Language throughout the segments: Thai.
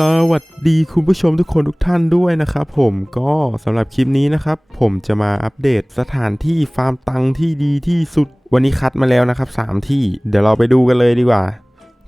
สวัสดีคุณผู้ชมทุกคนทุกท่านด้วยนะครับผมก็สำหรับคลิปนี้นะครับ ผมจะมาอัปเดตสถานที่ฟาร์มตังที่ดีที่สุด วันนี้คัดมาแล้วนะครับ 3 ที่เดี๋ยวเราไปดูกันเลยดีกว่า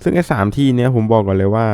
ซึ่งไอ้สามที่เนี้ยผมบอกก่อนเลยว่า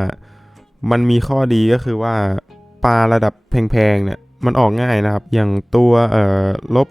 มันมีข้อดีก็คือว่าปลาระดับแพงๆเนี่ยมันออกง่ายนะครับ อย่างตัวเอ่อลบ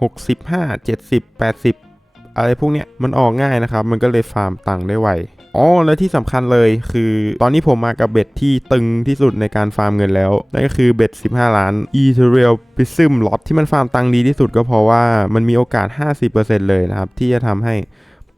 65 70 80 อะไรพวกเนี้ยมันออกง่ายนะครับ มันก็เลยฟาร์มตังค์ได้ไว อ๋อและที่สำคัญเลยคือตอนนี้ผมมากับเบ็ดที่ตึงที่สุดในการฟาร์มเงินแล้วนั่นก็คือเบ็ด 15 ล้าน e t h e r e a l Prism Lot ที่มันฟาร์มตังค์ดีที่สุดก็เพราะว่ามันมีโอกาส 50%เลยนะครับ ที่จะทำให้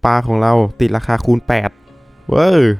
ปลาของเราติดราคาคูณ 8 เวอร์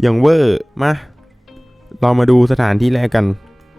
อย่างเวอร์มา เรามาดูสถานที่แรกกัน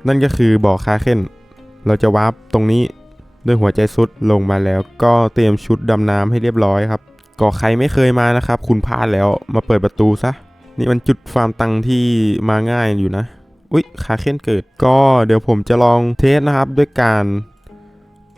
นั่นก็คือบ่อคาเคนเราจะวาร์ปตรงนี้ด้วยหัวใจสุดลงมาแล้วก็เตรียมชุดดำน้ำให้เรียบร้อยครับ ก็ใครไม่เคยมานะครับ คุณพลาดแล้วมาเปิดประตูซะ นี่มันจุดฟาร์มตังที่มาง่ายอยู่นะ อุ๊ยคาเคนเกิด ก็เดี๋ยวผมจะลองเทสนะครับ ด้วยการ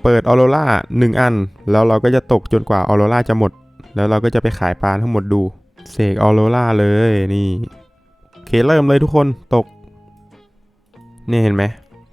เปิดออโรราหนึ่งอัน แล้วเราก็จะตกจนกว่าออโรราจะหมด แล้วเราก็จะไปขายปลาทั้งหมดดูเสกออโรราเลยนี่เคเริ่มเลยทุกคนตกนี่เห็นไหม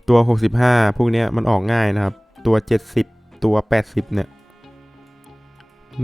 ตัว 65 พวกเนี้ยมันออกง่ายนะครับ ตัว 70 ตัว 80 เนี่ย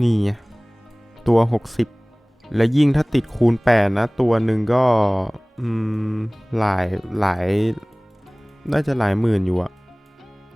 นี่ ตัว 60 และยิ่งถ้าติดคูณ 8 นะ ตัวหนึ่งก็อืมหลายหลายน่าจะหลายหมื่นอยู่อะ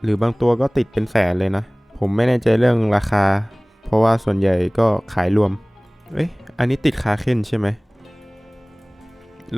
หรือบางตัวก็ติดเป็นแสนเลยนะ ผมไม่แน่ใจเรื่องราคา เพราะว่าส่วนใหญ่ก็ขายรวม เอ้ยอันนี้ติดคาเคนใช่ไหม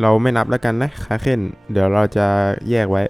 เราไม่นับแล้วกันนะคาเคนเดี๋ยวเราจะแยกไว้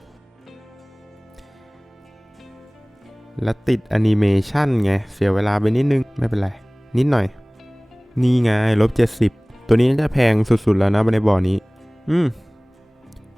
แล้วติดแอนิเมชันไง เสียเวลาไปนิดนึง ไม่เป็นไร นิดหน่อย นี่ไงลบเจ็ดสิบตัวนี้น่าจะแพงสุดๆแล้วนะในบ่อนี้ อืม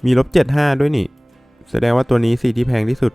มีลบเจ็ดห้าด้วยนี่ แสดงว่าตัวนี้สิที่แพงที่สุด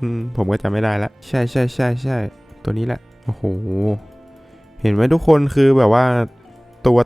อืม ผมก็จำไม่ได้ละใช่ใช่ใช่ใช่ตัวนี้แหละ โอ้โห เห็นไหมทุกคนคือแบบว่าตัว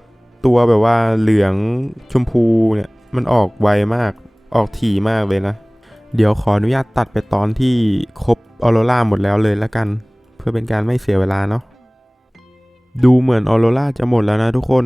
ตัวแบบว่าเหลืองชมพูเนี่ย มันออกไวมาก ออกถี่มากเลยนะ เดี๋ยวขออนุญาตตัดไปตอนที่ครบออโรราหมดแล้วเลยละกัน เพื่อเป็นการไม่เสียเวลาเนาะ ดูเหมือนออโรราจะหมดแล้วนะทุกคน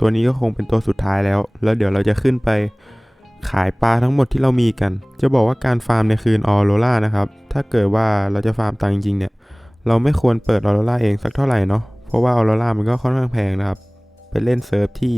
ตัวนี้ก็คงเป็นตัวสุดท้ายแล้ว แล้วเดี๋ยวเราจะขึ้นไปขายปลาทั้งหมดที่เรามีกัน จะบอกว่าการฟาร์มในคืนออโรรานะครับ ถ้าเกิดว่าเราจะฟาร์มตังจริงๆเนี่ย เราไม่ควรเปิดออโรราเองสักเท่าไหร่เนาะ เพราะว่าออโรรามันก็ค่อนข้างแพงนะครับ ไปเล่นเซิร์ฟที่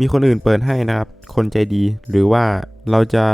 มีคนอื่นเปิดให้นะครับ คนใจดี หรือว่าเราจะ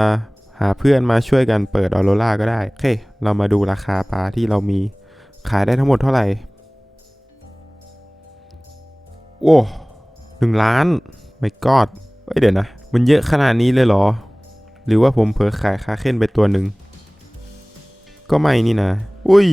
หาเพื่อนมาช่วยกันเปิดออโรราก็ได้ โอเค เรามาดูราคาปลาที่เรามีขายได้ทั้งหมดเท่าไหร่ โอ้หนึ่งล้านไม่กอดเฮ้ยเดี๋ยวนะ มันเยอะขนาดนี้เลยเหรอ หรือว่าผมเผลอขายคาเค้นไปตัวหนึ่ง ก็ไม่นี่นะ อุ้ย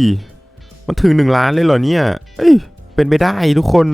มันถึงหนึ่งล้านเลยเหรอเนี่ย เอ้ย เป็นไปได้ทุกคน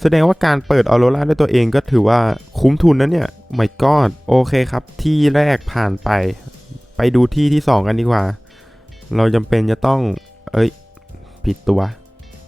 แสดงว่าการเปิดออโรราด้วยตัวเองก็ถือว่าคุ้มทุนนะเนี่ยไม่กอดโอเคครับ ที่แรกผ่านไป ไปดูที่ที่ 2 กันดีกว่า เราจำเป็นจะต้อง เอ้ย ผิดตัว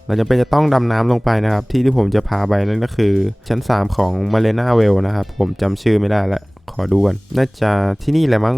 เราจำเป็นจะต้องดำน้ำลงไปนะครับ ที่ที่ผมจะพาไปนั่นก็คือ ชั้น 3 ของมาเลนาเวลนะครับ ผมจำชื่อไม่ได้แล้วขอดูกันน่าจะที่นี่แหละมั้ง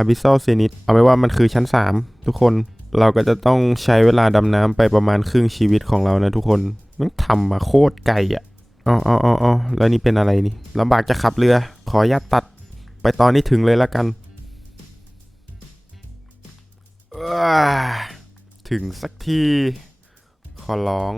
Abyssal Zenith เอาไว้ว่ามันคือชั้น 3 ทุกคนเราก็จะต้องใช้เวลาดำน้ำไปประมาณครึ่งชีวิตของเรานะทุกคนมันทำมาโคตรไกลอะอ๋ออ๋ออ๋อแล้วนี่เป็นอะไรนี่ลำบากจะขับเรือ ขออนุญาตตัดไปตอนนี้ถึงเลยละกัน ถึงสักที ขอร้อง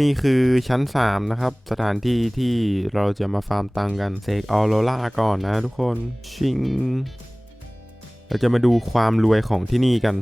นี่คือชั้น 3 นะครับ สถานที่ที่เราจะมาฟาร์มตังกันเซกออโรล่าก่อนนะทุกคนชิง เราจะมาดูความรวยของที่นี่กัน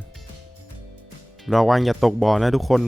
ระวังอย่าตกบ่อนะทุกคน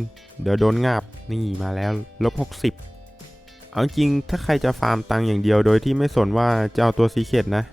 เดี๋ยวโดนงาบ นี่มาแล้วลบ60 เอาจริงถ้าใครจะฟาร์มตังอย่างเดียวโดยที่ไม่สนว่าจะเอาตัวซีเคดนะ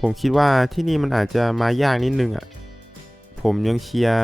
ผมคิดว่าที่นี่มันอาจจะมายากนิดนึงอะ่ะ ผมยังเชียร์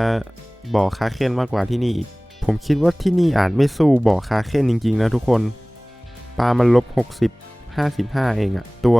บ่อคาเคนมากกว่าที่นี่อีก ผมคิดว่าที่นี่อาจไม่สู้บ่อคาเคนจริง ๆ นะทุกคน ปลามันลบ 60 55 เองอะตัว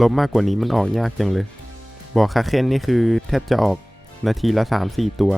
ลบมากกว่านี้มันออกยากจังเลย บ่อคาเคนนี่คือแทบจะออกนาทีละ 3-4 ตัว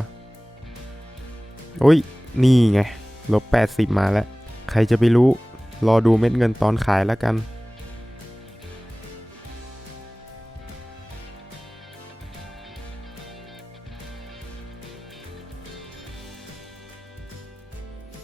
โอ้ย นี่ไง ลบ 80 มาแล้ว ใครจะไปรู้ รอดูเม็ดเงินตอนขายแล้วกัน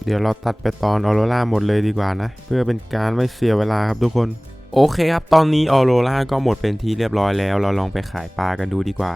เดี๋ยวเราตัดไปตอนออโรราหมดเลยดีกว่านะ เพื่อเป็นการไม่เสียเวลาครับทุกคน โอเคครับ ตอนนี้ออโรราก็หมดเป็นที่เรียบร้อยแล้ว เราลองไปขายปลากันดูดีกว่า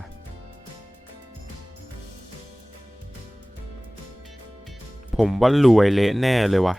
ผมว่ารวยเละแน่เลยวะ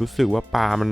รู้สึกว่าปลามัน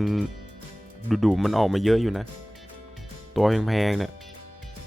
ดูๆมันออกมาเยอะอยู่นะ ตัวแพงๆเนี่ย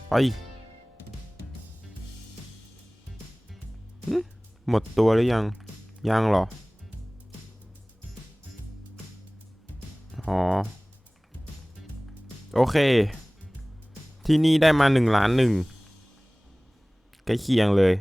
ไปหมดตัวหรือยัง ยังหรอ อ๋อ โอเค ที่นี่ได้มาหนึ่งล้านหนึ่งใกล้เคียงเลย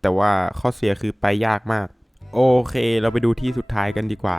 แต่ว่าข้อเสียคือไปยากมาก โอเค เราไปดูที่สุดท้ายกันดีกว่า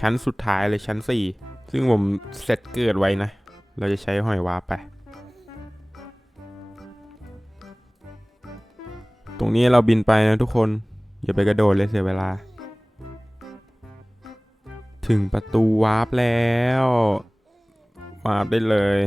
ชั้นสุดท้ายเลยชั้น 4 ซึ่งผมเซตเกิดไว้นะ เราจะใช้หอยวาไป ตรงนี้เราบินไปนะทุกคน อย่าไปกระโดดเลยเสียเวลา ถึงประตูวาร์ปแล้ววาร์ปได้เลย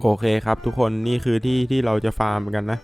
โอเคครับทุกคนนี่คือที่ที่เราจะฟาร์มกันนะ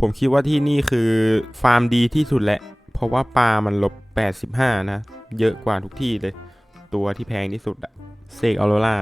ผมคิดว่าที่นี่คือฟาร์มดีที่สุดแหละ เพราะว่าปลามันลบ 85 นะ เยอะกว่าทุกที่เลย ตัวที่แพงที่สุดอะเซกออโรรา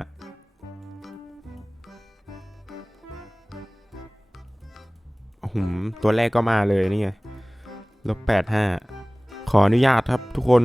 หืมตัวแรกก็มาเลยนี่ไงลบ 85 ขออนุญาตครับทุกคน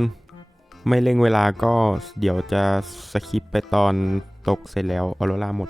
ไม่เร่งเวลาก็เดี๋ยวจะสคิปไปตอนตกเสร็จแล้วออโรราหมด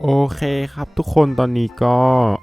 โอเคครับทุกคนตอนนี้ก็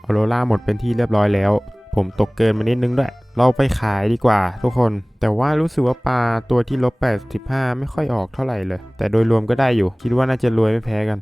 ออโรราหมดเป็นที่เรียบร้อยแล้ว ผมตกเกินมานิดนึงด้วย เราไปขายดีกว่าทุกคน แต่ว่ารู้สึกว่าปลาตัวที่ลบ 85 ไม่ค่อยออกเท่าไหร่เลย แต่โดยรวมก็ได้อยู่ คิดว่าน่าจะรวยไม่แพ้กัน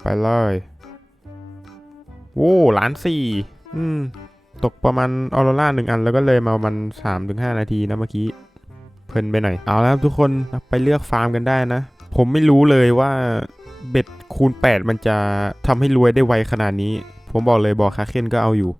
ไปเลย โว้ล้านสี่อืม ตกประมาณออโรราหนึ่งอันแล้วก็เลยมามันสามถึงห้านาทีนะเมื่อกี้ เพลินไปหน่อย เอาแล้วทุกคนไปเลือกฟาร์มกันได้นะ ผมไม่รู้เลยว่าเบ็ดคูณ 8 มันจะทำให้รวยได้ไวขนาดนี้ ผมบอกเลยบอกคาเคนก็เอาอยู่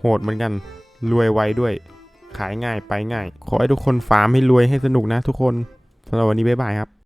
โหดเหมือนกัน รวยไวด้วย ขายง่ายไปง่าย ขอให้ทุกคนฟาร์มให้รวยให้สนุกนะทุกคนสำหรับวันนี้บ๊ายบายครับ